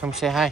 Come say hi.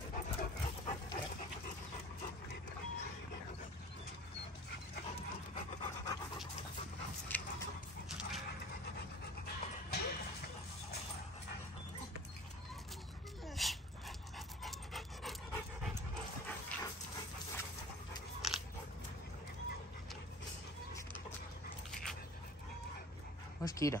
Where's Kita?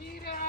Kita.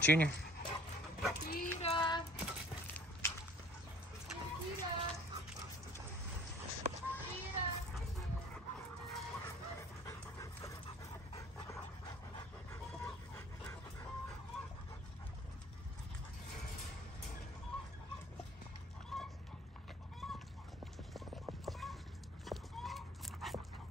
Чини.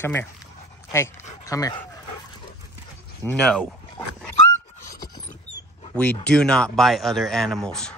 Come here. Hey, come here. No. We do not buy other animals.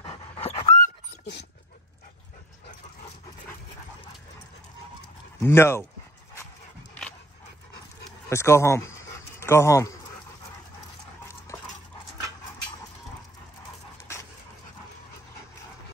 No. Let's go home. Go home.